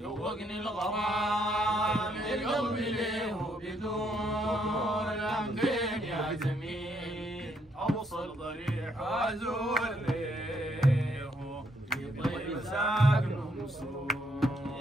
شوقني الغرام القلب له بدون الأنفين يا زميل أوصل ضريح وأزور له. في طيب ساكن وصول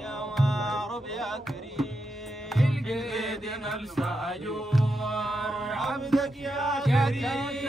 يا معرب يا كريم. القيد نفسه أجور. عبدك يا كريم.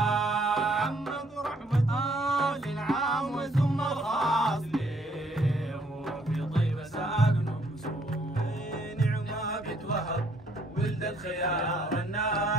ولدت خيار الناس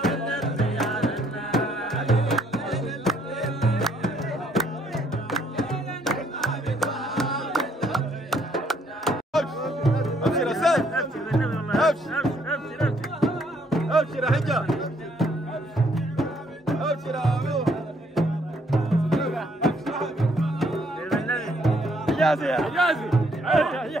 حجازي حجازي حجازي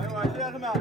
ايوه شيخنا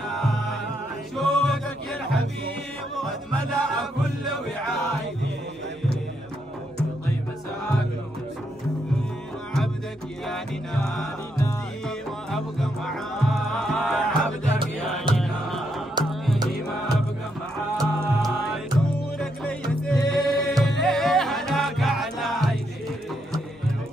now.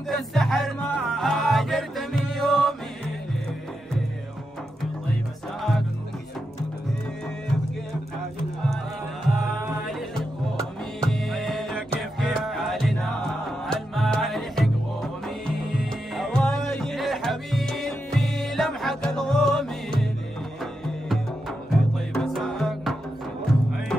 يوم السحر ما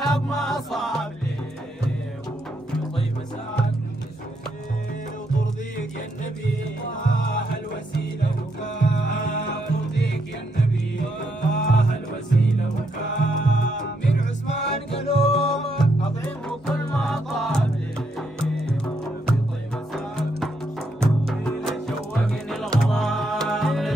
بمصالح